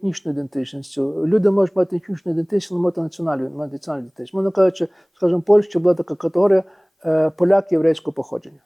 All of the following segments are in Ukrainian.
етнічною ідентичністю. Люди можуть мати етнічну ідентичність, але мати національну, національну ідентичність. Можна кажучи, скажімо, в Польщі була така категорія е, поляк єврейського походження,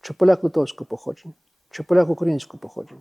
чи поляк литовського походження, чи поляк українського походження.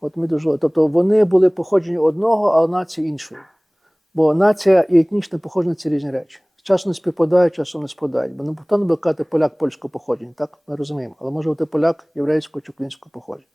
От ми дуже. Тобто вони були походження одного, а нації іншої. Бо нація і етнічне походження це різні речі. Часом не співпадають, часом не спадають. Бо не не буде казати поляк польського походження, так ми розуміємо. Але може бути поляк єврейського чи українського походження.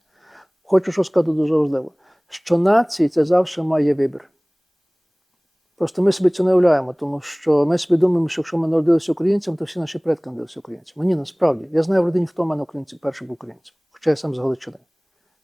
Хочу що сказати дуже важливо, що нації це завжди має вибір. Просто ми собі це не уявляємо, тому що ми собі думаємо, що якщо ми народилися українцями, то всі наші предки народилися українцями. Ні, насправді. Я знаю в родині, хто в мене українців, перший був українцем, хоча я сам з Галичини.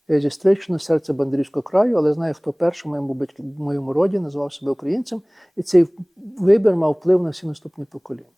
Я зі Стрийщини, серце Бандерівського краю, але знаю, хто перший в моєму батьку, в моєму роді називав себе українцем, і цей вибір мав вплив на всі наступні покоління.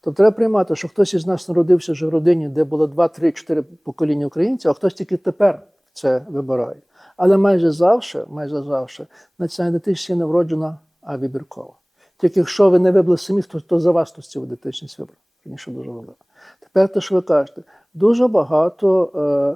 Тобто треба приймати, що хтось із нас народився вже в родині, де було 2, 3, 4 покоління українців, а хтось тільки тепер це вибирає. Але майже завжди, майже завжди, національна ідентичність є не вроджена, а вибіркова. Тільки якщо ви не вибрали самі, то, то за вас хтось цю ідентичність вибрав. Раніше дуже важливо. Тепер те, що ви кажете, дуже багато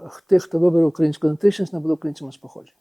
е, тих, хто вибрав українську ідентичність, не були українцями з походження.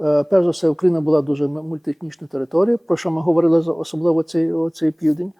Е, перш за все, Україна була дуже мультиетнічною територією, про що ми говорили особливо цей, цей південь.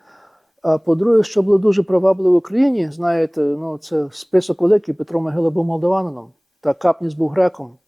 А по-друге, що було дуже привабливо в Україні, знаєте, ну це список великий. Петро Могила був молдаванином, та Капніс був греком.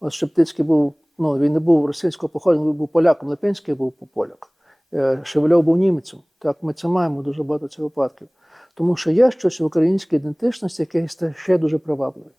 Ось Шептицький був, ну він не був російського походження, він був поляком, Липинський був поляк. Е, Шевельов був німецем. Так, ми це маємо дуже багато цих випадків. Тому що є щось в українській ідентичності, яке ще дуже привабливе.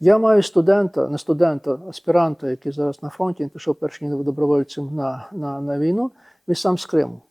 Я маю студента, не студента, аспіранта, який зараз на фронті, він пішов перший день добровольцем на, на, на війну, він сам з Криму.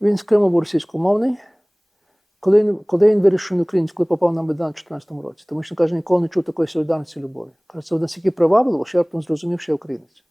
Він з Криму був російськомовний. Коли він, коли він вирішив на українську, коли попав на Майдан у 2014 році, тому що каже, ніколи не чув такої солідарності любові. Каже, це настільки привабливо, що я раптом зрозумів, що я українець.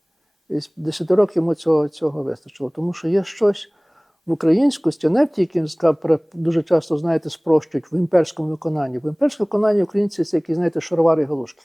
І з 10 років йому цього, цього вистачило, тому що є щось в українськості, не тільки сказав, дуже часто, знаєте, спрощують в імперському виконанні. В імперському виконанні українці це які, знаєте, шаровари і галушки.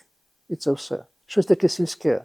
І це все. Щось таке сільське.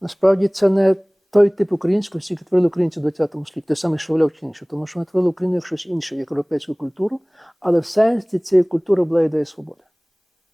Насправді це не той тип українськості, який творили українці в ХХ столітті, той самий Шевельов чи інше, тому що вони творили Україну як щось інше, як європейську культуру, але в сенсі цієї культури була ідея свободи,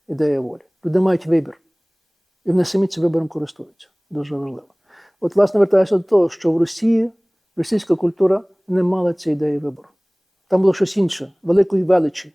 ідея волі. Люди мають вибір. І вони самі цим вибором користуються. Дуже важливо. От, власне, вертаюся до того, що в Росії російська культура не мала цієї ідеї вибору. Там було щось інше, великої величі.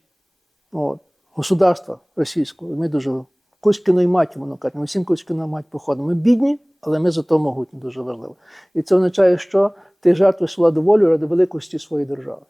От, государства російського. Ми дуже Кузькіною маті, воно каже, ми всім Кузькіною мать походимо. Ми бідні, але ми зато могутні, дуже важливо. І це означає, що ти жертвуєш владу волю ради великості своєї держави.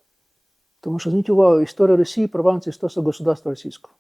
Тому що зверніть увагу, історія Росії права це історія государства російського.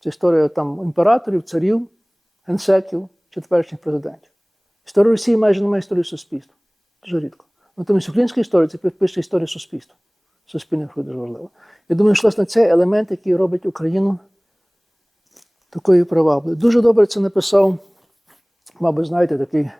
Це історія там імператорів, царів, генсеків чи теперішніх президентів. Історія Росії майже немає історії суспільства. Дуже рідко. Натомість українська історія це пише історія суспільства. Суспільних дуже важливо. Я думаю, що власне це елемент, який робить Україну такою привабливою. Дуже добре це написав, мабуть, знаєте, такий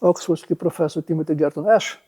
оксфордський професор Тімоті Гертон Еш,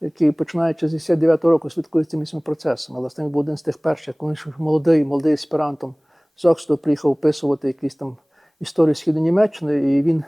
який, починаючи з 69-го року, слідкує цими всіма процесами. Власне, він був один з тих перших, коли він молодий, молодий аспірантом з Оксфорду приїхав описувати якісь там історії Східної Німеччини, і він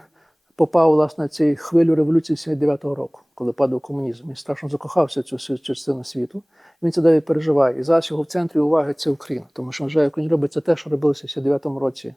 попав власне в цю хвилю революції 79-го року, коли падав комунізм. Він страшно закохався в цю частину світу. Він це далі переживає. І зараз його в центрі уваги це Україна, тому що вважає, Україна робить це те, що робилося в 79-му році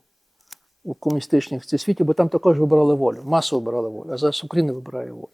у комуністичних цій світі, бо там також вибирали волю, масово вибирали волю, а зараз Україна вибирає волю.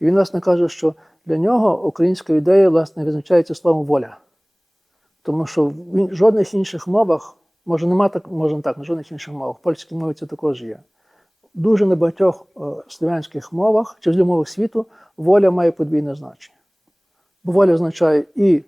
І він, власне, каже, що для нього українська ідея, власне, визначається словом воля. Тому що в жодних інших мовах, може, нема так, може так, на жодних інших мовах, в польській мові це також є. Дуже небагатьох е, слов'янських мовах чи мовах світу воля має подвійне значення. Бо воля означає і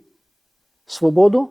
свободу,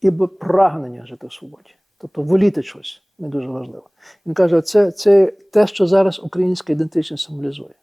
і прагнення жити в свободі. Тобто воліти щось не дуже важливо. Він каже, це, це те, що зараз українська ідентичність символізує.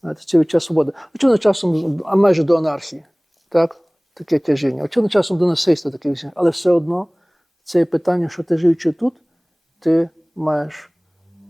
Знаєте, це час свободи. Очевидно, часом, а майже до анархії, так? таке тяжіння. Очевидно, часом до насильства таке вісіння. Але все одно це питання, що ти живучи тут, ти маєш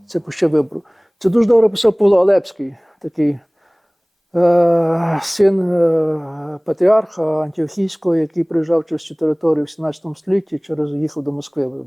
це ще вибору. Це дуже добре писав Павло Олепський, такий син е, патріарха Антіохійського, який приїжджав через цю територію в 17 столітті, через їхав до Москви.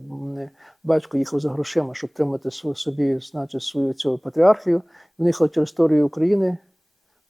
Батько їхав за грошима, щоб тримати собі значить, свою цю патріархію. Він їхав через історію України,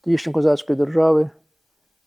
тодішньої козацької держави,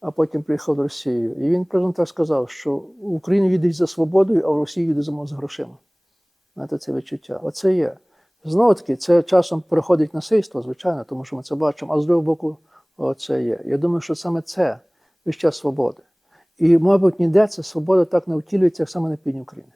а потім приїхав до Росії. І він приблизно так сказав, що в Україні йдуть за свободою, а в Росії йдуть за за грошима. Знаєте, це відчуття. Оце є. Знову таки, це часом переходить насильство, звичайно, тому що ми це бачимо, а з другого боку, о, це є. Я думаю, що саме це вища свободи. І, мабуть, ніде ця свобода так не втілюється, як саме на півдні України.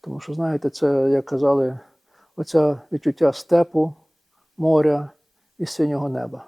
Тому що, знаєте, це, як казали, оце відчуття степу, моря і синього неба,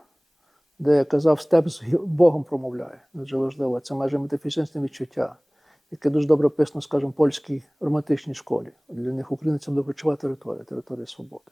де я казав, степ з Богом промовляє. Дуже важливо. Це майже метафізичне відчуття, яке дуже добре описано, скажімо, в польській романтичній школі. Для них Україна це ключова територія, територія свободи.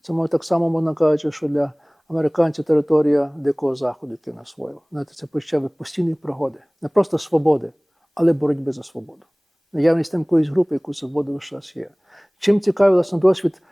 Це може так само можна кажучи, що для американців територія Дикого Заходу, яку освоїли. Знаєте, це почав постійні пригоди, не просто свободи, але боротьби за свободу. Наявність там якоїсь групи, яку свободу весь час є. Чим цікавий власне досвід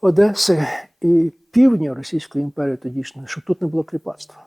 Одеси і півдня Російської імперії тодішньої, що тут не було кріпацтва.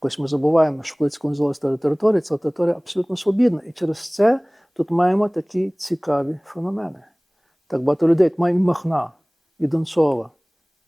Ось ми забуваємо, що коли це територія, ця територія абсолютно свобідна. І через це тут маємо такі цікаві феномени. Так багато людей, маємо Махна, і Донцова,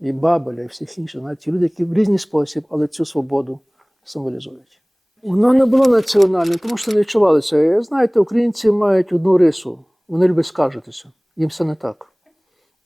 і Бабеля, і всіх інших, навіть ті люди, які в різний спосіб, але цю свободу символізують. Воно не було національним, тому що не відчувалося. Знаєте, українці мають одну рису, вони люблять скаржитися. Їм все не так.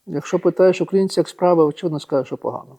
Якщо питаєш українців, як справа, очевидно скаже, що погано.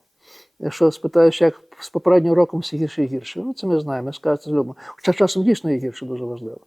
Якщо спитаєш, як з попереднім роком все гірше і гірше, ну це ми знаємо, ми скажемо, це любимо. Хоча часом дійсно є гірше, дуже важливо.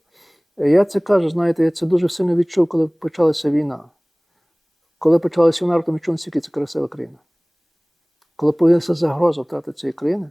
Я це кажу, знаєте, я це дуже сильно відчув, коли почалася війна. Коли почалася війна, то відчув, наскільки це красива країна. Коли появилася загроза втрати цієї країни,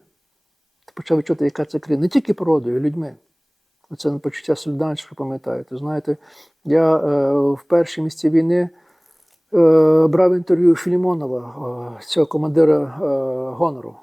ти почав відчути, яка це країна, не тільки природою, а людьми. Оце почуття солідарності, що пам'ятаєте. Знаєте, я е, в перші місці війни е, брав інтерв'ю Філімонова, е, цього командира е, гонору.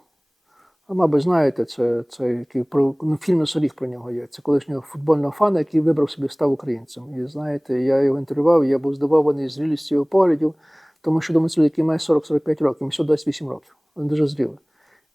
А, мабуть, знаєте, це, це який про ну, фільм на Соліх про нього є. Це колишнього футбольного фана, який вибрав собі став українцем. І знаєте, я його інтерв'ював, я був здивований зрілістю його поглядів, тому що думаю, це який має 40-45 років, йому всього 28 років. Він дуже зрілий.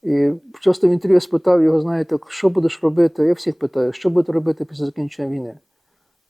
І часто в інтерв'ю спитав його, знаєте, що будеш робити? Я всіх питаю, що будете робити після закінчення війни?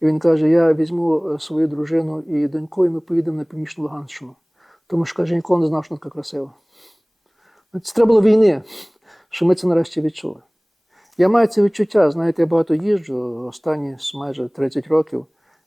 І він каже: Я візьму е, свою дружину і доньку, і ми поїдемо на північну Луганщину. Тому що каже, ніколи не знав, що така красива. Ну, Це треба було війни, що ми це нарешті відчули. Я маю це відчуття, знаєте, я багато їжджу останні майже 30 років.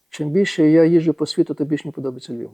Чим більше я їжджу по світу, тим більше мені подобається Львів.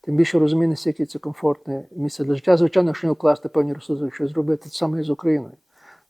Тим більше розумію, наскільки це комфортне місце для життя. Звичайно, якщо не вкласти певні ресурси, щось зробити, це саме і з Україною.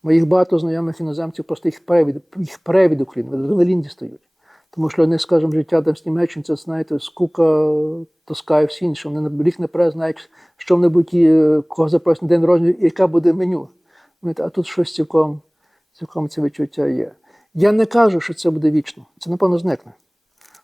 Моїх багато знайомих іноземців просто їх перевід, їх перевід України, вони в Лінді стають. Тому що вони, скажімо, життя там з Німеччини, це, знаєте, скука, тоска і всі інше. Вони рік наперед знають, що вони будуть, е, кого запросять на день народження, яке буде меню. А тут щось цілком, цілком це відчуття є. Я не кажу, що це буде вічно. Це, напевно, зникне.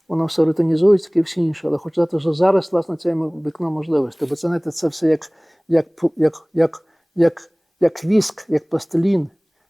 Воно все ретонізується, і всі інше. Але хочу сказати, що зараз, власне, це вікно можливостей. Бо це, знаєте, це все як, як, як, як, як, як віск, як пластилін,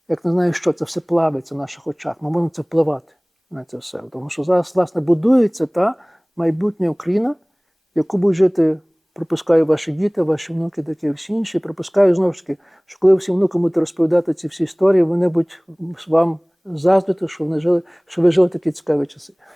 як не знаю що, це все плавиться в наших очах. Ми можемо це впливати на це все. Тому що зараз, власне, будується та майбутня Україна, яку будуть жити, припускаю, ваші діти, ваші внуки, такі всі інші. Припускаю знову ж таки, що коли всім внукам будете розповідати ці всі історії, вони будуть вам заздрити, що вони жили, що ви жили такі цікаві часи.